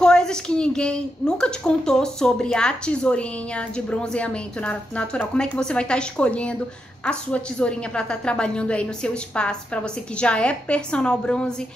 coisas que ninguém nunca te contou sobre a tesourinha de bronzeamento natural. Como é que você vai estar tá escolhendo a sua tesourinha para estar tá trabalhando aí no seu espaço, para você que já é personal bronze.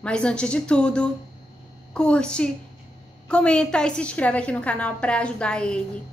Mas antes de tudo, curte, comenta e se inscreve aqui no canal para ajudar ele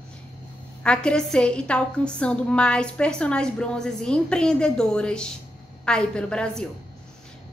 a crescer e tá alcançando mais personagens bronzes e empreendedoras aí pelo Brasil.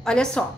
Olha só,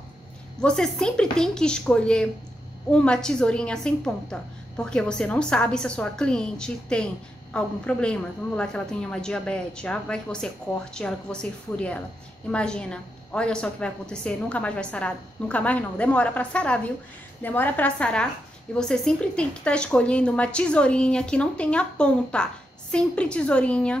você sempre tem que escolher uma tesourinha sem ponta, porque você não sabe se a sua cliente tem algum problema. Vamos lá que ela tenha uma diabetes, ah, vai que você corte ela, que você fure ela. Imagina, olha só o que vai acontecer, nunca mais vai sarar, nunca mais não, demora para sarar, viu? Demora para sarar e você sempre tem que estar tá escolhendo uma tesourinha que não tenha ponta, sempre tesourinha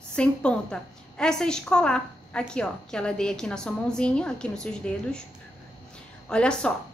sem ponta. Essa é escolar, aqui ó, que ela dei aqui na sua mãozinha, aqui nos seus dedos. Olha só,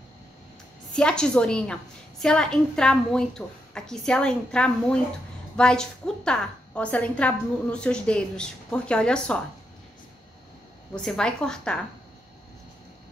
se a tesourinha, se ela entrar muito, aqui, se ela entrar muito, vai dificultar, ó, se ela entrar no, nos seus dedos, porque olha só, você vai cortar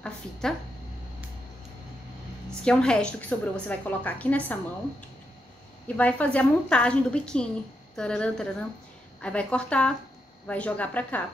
a fita, isso aqui é um resto que sobrou, você vai colocar aqui nessa mão e vai fazer a montagem do biquíni, tararam. aí vai cortar, vai jogar pra cá.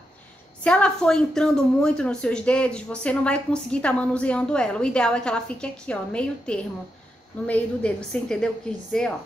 Se ela for entrando muito nos seus dedos, você não vai conseguir estar tá manuseando ela. O ideal é que ela fique aqui, ó, meio termo, no meio do dedo. Você entendeu o que quis dizer, ó?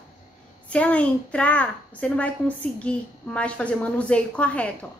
Se ela entrar, você não vai conseguir mais fazer o manuseio correto, ó.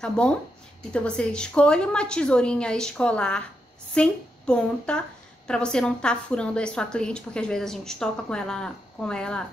Tá bom? Então você escolhe uma tesourinha escolar sem ponta, para você não estar tá furando a sua cliente, porque às vezes a gente toca com ela, com ela,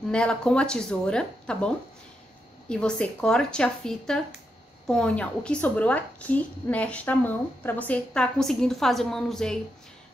nela com a tesoura, tá bom? E você corte a fita ponha o que sobrou aqui nesta mão para você estar tá conseguindo fazer o manuseio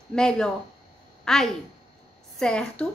melhor aí, certo?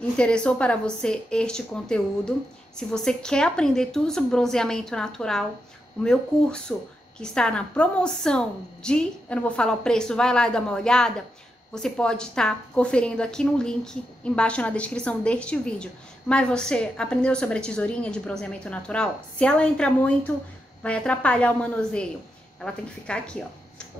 Interessou para você este conteúdo? Se você quer aprender tudo sobre bronzeamento natural, o meu curso que está na promoção de, eu não vou falar o preço, vai lá e dá uma olhada. Você pode estar tá conferindo aqui no link embaixo na descrição deste vídeo. Mas você aprendeu sobre a tesourinha de bronzeamento natural? Se ela entra muito, vai atrapalhar o manuseio. Ela tem que ficar aqui, ó.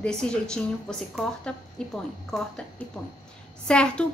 Desse jeitinho, você corta e põe, corta e põe. Certo?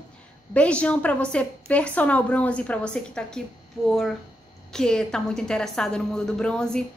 Beijão pra você, personal bronze, pra você que tá aqui porque tá muito interessada no mundo do bronze.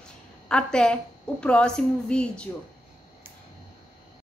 Até o próximo vídeo.